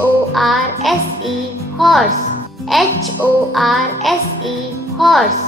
O R S E horse. H O R S E horse.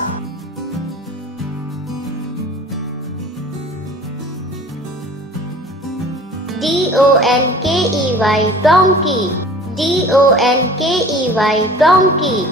D O N K E Y donkey. D O N K E Y donkey.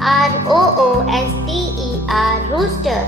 R O O S T E R rooster.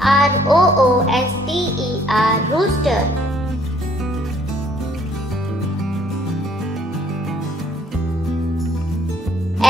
R O O S T E R rooster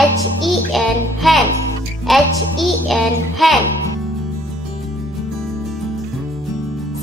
H E N hen. H E N hen.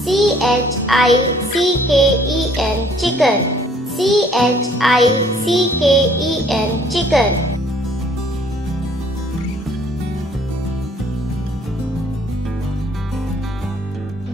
C H I C K E N chicken. C H I C K E N chicken.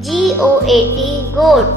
G O A T goat.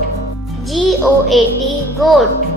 G O A T goat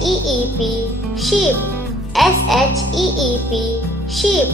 E E sheep. S H E E P sheep.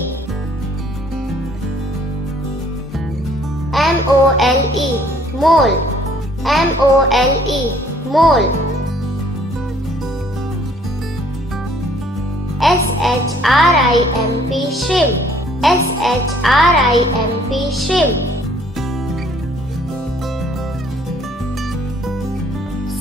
M O L E mole. M O L E mole. S H R I M P shrimp. S H R I M P shrimp.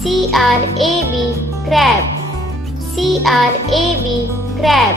C R A B crab C R A B crab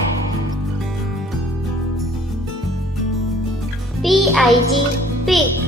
P I G pig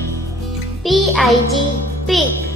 P I G pig